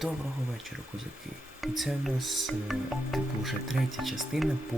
Доброго вечора, козаки. І це у нас е, типу вже третя частина по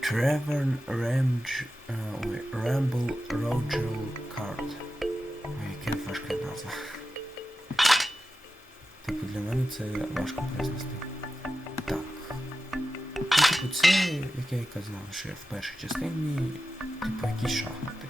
Trevor Ramj, е, ой, Ramble Roger Card. Ой, яке важке назва. Типу для мене це важко произнести. Так. Ну, типу, це, як я і казав, ще в першій частині, типу якісь шахмати,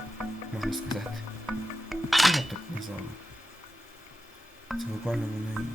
можна сказати. Ну, я так називаю. Це буквально воно і.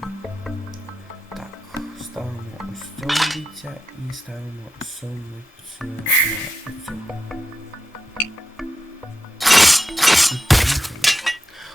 Так, ставимо ось цього бійця і ставимо сонну цього.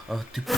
А, типу,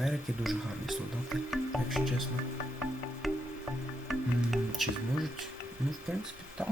Ці Янг Мерики дуже гарні солдати, якщо чесно. Чи зможуть? Ну, в принципі, так.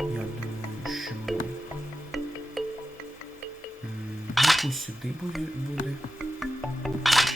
Я думаю, що. Ну, сюди буде.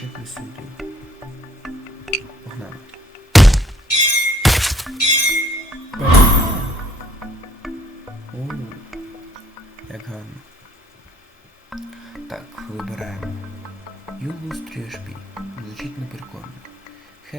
Якось сюди. Погнали.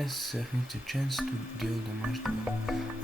Has a 50 chance to deal damage to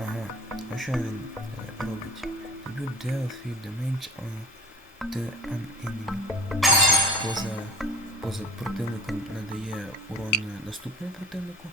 Ага. А що він робить? You deal 3 damage on the an enemy. Поза, поза противником надає урон наступному противнику.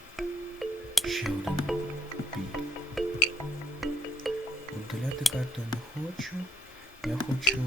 Ще один бій. Удаляти карту я не хочу. Я хочу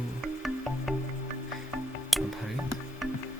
апгрейд.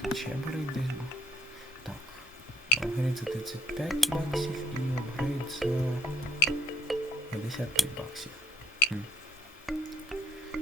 Тут ще апгрейд десь. Апгрейд за 35 баксів і апгрейд за 55 баксів. Хм.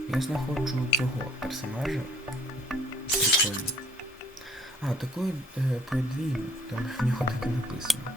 Я знаходжу цього персонажа. Прикольно. А, такої е, подвійну, там в нього так і написано.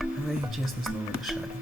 Але я чесне слово не шарю.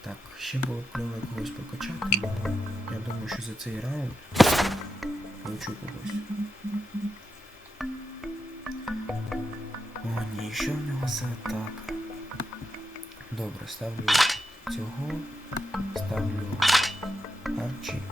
Так, ще було кльово когось прокачати, але я думаю, що за цей раунд получу когось. Що в нього за атака? Добре, ставлю цього, ставлю Арчі.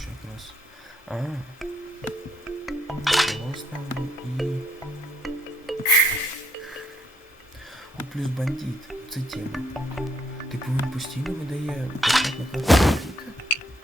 Ж якраз. А. Цього ставлю і. О, плюс бандит. Це тема. Типу він постійно видає карту бандита.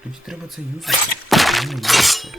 Тоді треба це юзати. Юзати.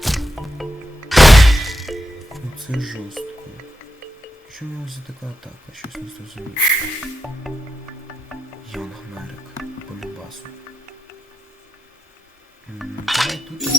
Ну це жорстко. Що в нього за така атака? Щось не зрозумів. Йонг Мерик. По любасу. Давай тут.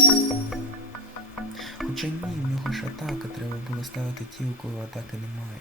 Хоча ні, в нього ж атака, треба було ставити ті, у кого атаки немає.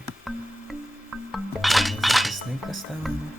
Захисника ставимо.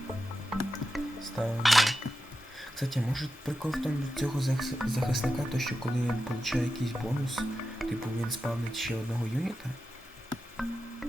Ставимо. Кстати, може прикол в тому цього захисника, то що коли він получає якийсь бонус, типу він спавнить ще одного юніта?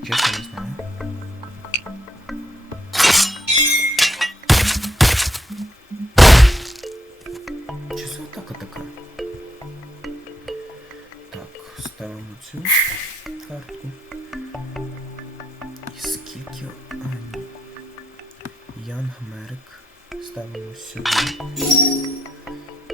Чесно не знаю. Чи це атака така? Так, ставимо цю картку. І скільки. А. Янг Мерик. Ставимо сюди.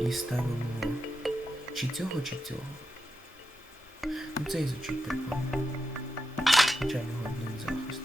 І ставимо. Чи цього, чи цього? Ну цей звучить прикольно. Хоча в нього один захист.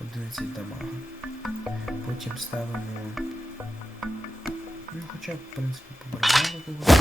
11 дамага. Потім ставимо. Ну хоча, в принципі, по барабану когось.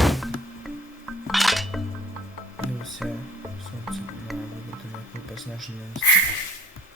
Ось сонце на вибрати на якого персонажа нанести.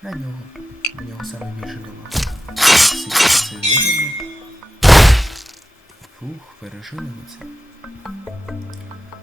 На нього. У нього саме більше дамага. Це вигідно. Фух, пережили ми це.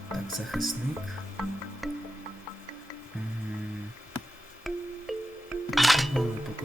Так, захисник.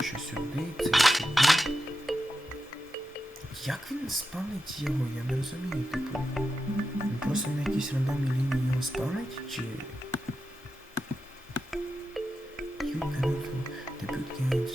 Що сюди, це сюди. Як він спавнить його, я не розумію, типу. Він просто на якійсь рандомній лінії його спавнить, чи. You cannot debut games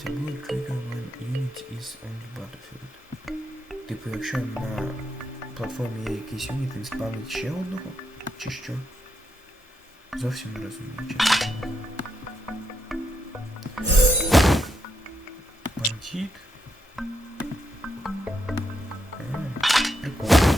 to bullet trigger when unit is on the battlefield. Типу, якщо на платформі є якийсь юніт, він спавнить ще одного, чи що? Зовсім не розумію, чесно. Летит. А, прикольно.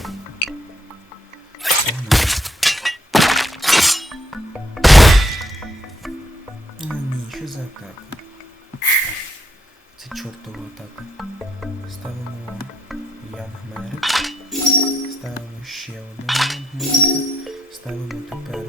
А, ні, що за атака? Це чортова атака. Ставимо Янг Мерик. Ставимо ще одного Янг Мерика. Ставимо тепер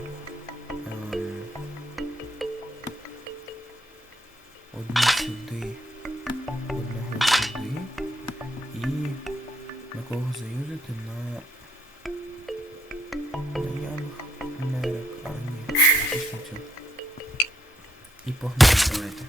І погнали, давайте.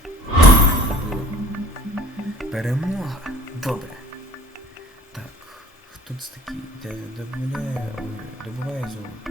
Перемога! Добре. Так, хто це такий? Де добавляє, ой, добуває золото.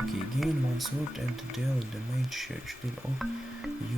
Окей, gain one sword and deal damage church deal of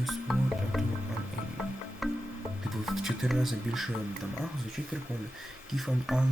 use sword to an enemy. Типу в 4 рази більше дамагу, звучить прикольно. Give an al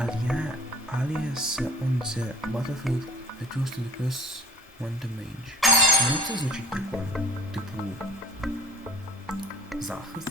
alia alias on the battlefield that used to decrease one damage. Ну це звучить прикольно. Типу захист.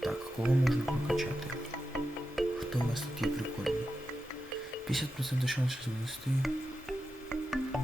Так, кого можна прокачати? Хто у нас тут є прикольний? 50% шансу занести.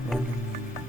Random minimum.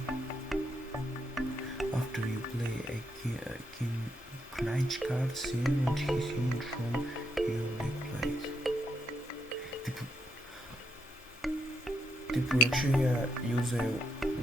After you play a king, Knight card, select his unit from your deck place. Типу. Типу, якщо я юзаю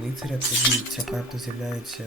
лицаря, тоді ця карта з'являється.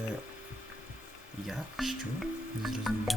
Як? Що? Не зрозуміло.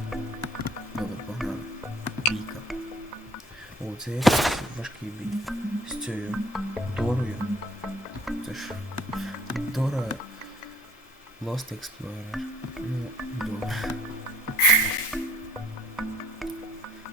Добре, погнали. Бійка. О, це якийсь важкий бій. З цією Дорою. Це ж Дора Lost Explorer. Ну, добре.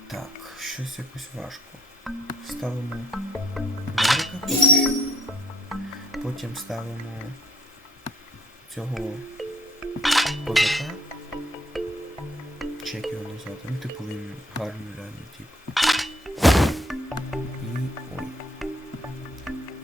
Так, щось якось важко. Ставимо Мерика. Потім ставимо цього козака. Чек його назад. Ну, типу він гарний реально тип. І. ой.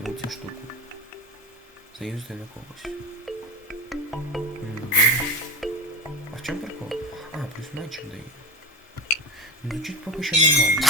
І оцю штуку. Заюзати на когось. А в чому прикол? А, плюс мечик дає. Ну, звучить поки що нормально.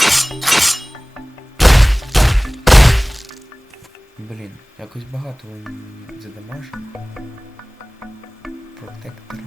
Блін, якось багато мені задамажив. Протектор.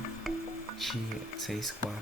Чи цей сквар.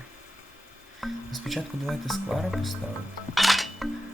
Ну, Спочатку давайте сквара поставити,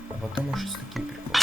а потім щось таке прикол.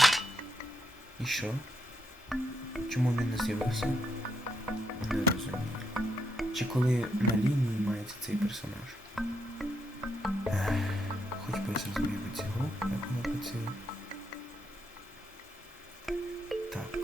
І що? Чому він не з'явився? Не розумію. Чи коли на лінії мається цей персонаж? Хоч би зрозумів цього, як воно працює. Так.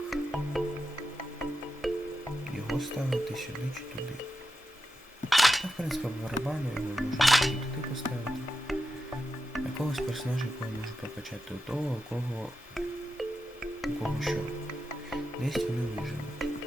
Його ставити сюди чи туди. Та, в принципі, барабану його можна і туди поставити. Якогось персонажа, якого можу прокачати у того, у кого. У кого що. Десь вони виживуть.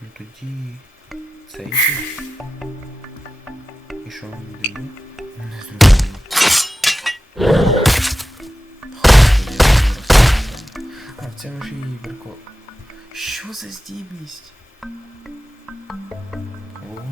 Ну тоді цей. І що він дає? Не зрозуміло. Розповідаю. А, в цьому ж і прикол. Що за здібність? О,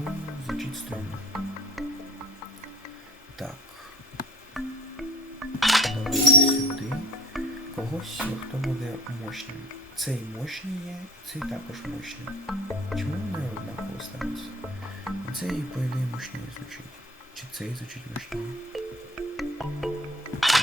звучить стрьомно. Так. Давайте сюди. Когось, хто буде мощним. Цей мощний є, цей також мощний. Чому вони однаково ставляться? Цей, по ідеї, мощніше звучить. Чи цей звучить мощніше?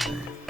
Не.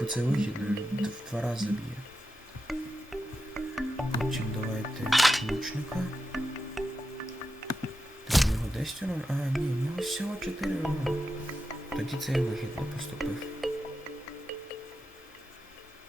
Типу це вигідно, в два рази б'є. Потім давайте лучника. У нього 10 урон? А, ні, у нього всього 4 урон. Тоді це вигідно поступив.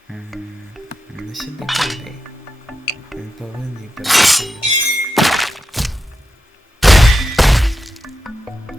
М, Не сіди куди. Він повинен передати його.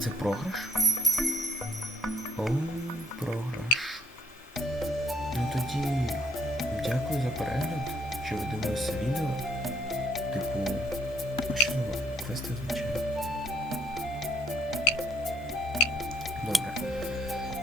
Це програш? О, дякую за перегляд, що ви дивилися відео. Типу, що нове? Квести означає. Добре.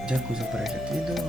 Дякую за перегляд відео.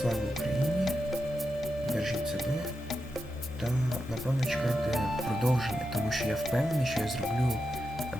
Слава Україні! Бережіть себе. Та напевно чекайте продовження, тому що я впевнений, що я зроблю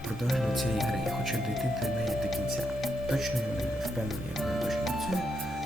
продовження цієї гри. Я хочу дійти до неї до кінця. Точно я не впевнений, як вона точно працює,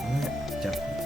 але